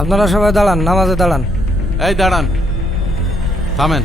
আপনারা সবাই দাঁড়ান নামাজে দাঁড়ান। এই দাঁড়ান। থামেন।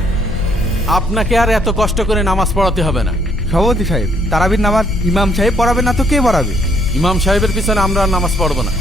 আপনাকে আর এত কষ্ট করে নামাজ পড়াতে হবে না। সভাপতি সাহেব তারাবির নামাজ ইমাম সাহেব পড়াবে না তো কে পড়াবে? ইমাম সাহেবের পিছনে আমরা আর নামাজ পড়ব না।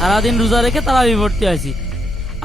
সারাদিন রোজা রেখে তারা বিভর্তি আছি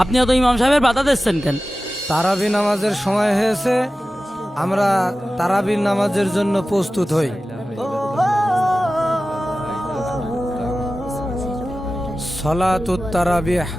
আপনি অত ইমাম সাহেবের বাধা দিচ্ছেন কেন? তারাবি নামাজের সময় হয়েছে আমরা তারাবির নামাজের জন্য প্রস্তুত হই। সলাতুত তারাবিহ।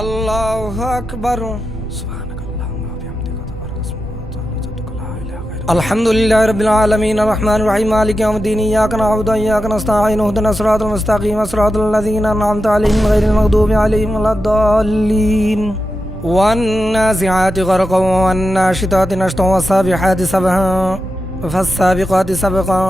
আল্লাহ আকবর الحمد لله رب العالمين الرحمن الرحيم مالك يوم الدين إياك نعبد وإياك نستعين اهدنا الصراط المستقيم صراط الذين أنعمت عليهم غير المغضوب عليهم ولا الضالين والنازعات غرقا والناشطات نشطا والسابحات سبحا فالسابقات سبقا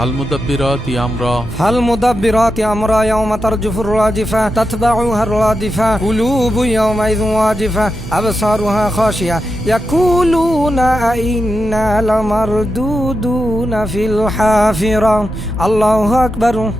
فالمدبرات أمرا فالمدبرات أمرا يوم ترجف الراجفة تتبعها الرادفة قلوب يومئذ واجفة أبصارها خاشعة يقولون أئنا لمردودون في الحافرة الله أكبر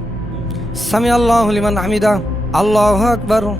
سمع الله لمن حمده الله أكبر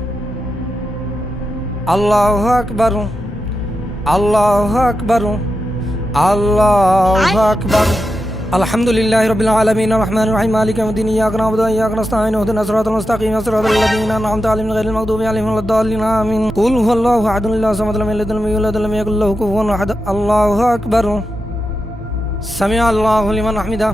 الله أكبر الله أكبر الله أكبر, الله أكبر আলহামদুলিল্লাহ রবিল আলমিন রহমান রহিম আলিক আমদিন ইয়াক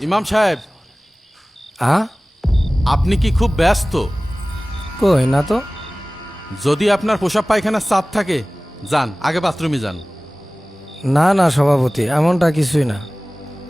ইমাম সাহেব। হ্যাঁ? আপনি কি খুব ব্যস্ত? কই না তো। যদি আপনার পোশাক পায়খানার চাপ থাকে যান আগে বাথরুমে যান। না না সভাপতি এমনটা কিছুই না।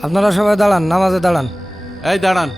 আপনারা সবাই দাঁড়ান নামাজে দাঁড়ান। এই দাঁড়ান।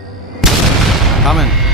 থামেন।